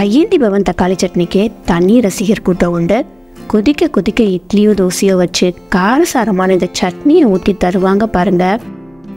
கையேந்தி பவன் தக்காளி சட்னிக்கே தண்ணி ரசிகர் கூட்டம் உண்டு. கொதிக்க கொதிக்க இட்லியோ தோசையோ வச்சு காரசாரமான இந்த சட்னியை ஊற்றி தருவாங்க பாருங்க.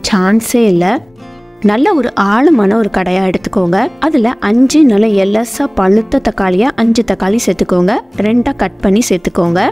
சான்ஸே இல்லை. நல்ல ஒரு ஆழமான ஒரு கடையாக எடுத்துக்கோங்க. அதில் அஞ்சு நல்ல எல்லஸாக பழுத்த தக்காளியாக அஞ்சு தக்காளி சேர்த்துக்கோங்க. ரெண்டாக கட் பண்ணி சேர்த்துக்கோங்க.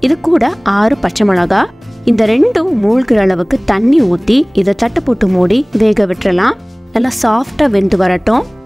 இது கூட ஆறு பச்சை மிளகா. இந்த ரெண்டும் மூழ்கிற அளவுக்கு தண்ணி ஊற்றி இதை தட்டை போட்டு மூடி வேக விட்டுறலாம். நல்லா சாஃப்டாக வெந்து வரட்டும்.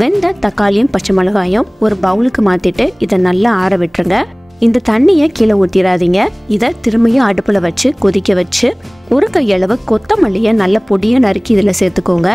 வெந்த தக்காளியும் பச்சை மிளகாயும் ஒரு பவுலுக்கு மாற்றிட்டு இதை நல்லா ஆற விட்டுருங்க. இந்த தண்ணியை கீழே ஊற்றிடாதீங்க இதை திரும்பியும் அடுப்பில் வச்சு கொதிக்க வச்சு ஒரு கையளவு கொத்தமல்லியை நல்ல பொடியை நறுக்கி இதில் சேர்த்துக்கோங்க.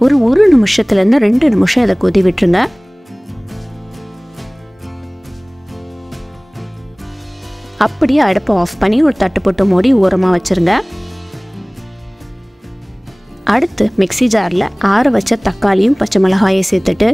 ஒரு ஒரு நிமிஷத்துலேருந்து ரெண்டு நிமிஷம் இதை கொதி விட்டுருங்க. அப்படியே அடுப்பை ஆஃப் பண்ணி ஒரு தட்டு போட்டு மூடி ஓரமாக வச்சுருங்க. அடுத்து மிக்ஸி ஜாரில் ஆற வச்ச தக்காளியும் பச்சை மிளகாயை சேர்த்துட்டு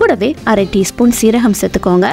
கூடவே அரை டீஸ்பூன் சீரகம் சேர்த்துக்கோங்க.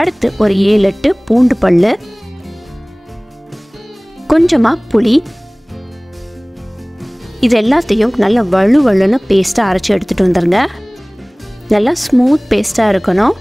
அடுத்து ஒரு ஏழு எட்டு பூண்டு பல்லு கொஞ்சமாக புளி. இது எல்லாத்தையும் நல்லா வலு வலுன்னு பேஸ்ட்டாக அரைச்சி எடுத்துகிட்டு வந்துடுங்க நல்லா ஸ்மூத் பேஸ்ட்டாக இருக்கணும்.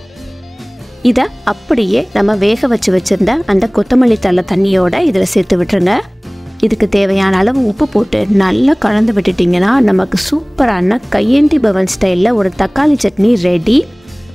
இதை அப்படியே நம்ம வேக வச்சு வச்சுருந்த அந்த கொத்தமல்லி தள்ள தண்ணியோட இதில் சேர்த்து விட்டுருங்க. இதுக்கு தேவையான அளவு உப்பு போட்டு நல்லா கலந்து விட்டுட்டிங்கன்னா நமக்கு சூப்பரான கையேந்தி பவன் ஸ்டைலில் ஒரு தக்காளி சட்னி ரெடி.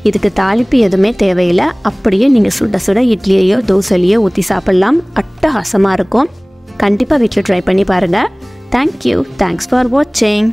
இதுக்கு தாளிப்பு எதுவுமே தேவையில்லை. அப்படியே நீங்கள் சுட சுட இட்லியையோ தோசையிலையோ ஊற்றி சாப்பிட்லாம். அட்டகாசமாக இருக்கும். கண்டிப்பாக வீட்டில் ட்ரை பண்ணி பாருங்கள் தேங்க்யூ தேங்க்ஸ் ஃபார் வாட்சிங்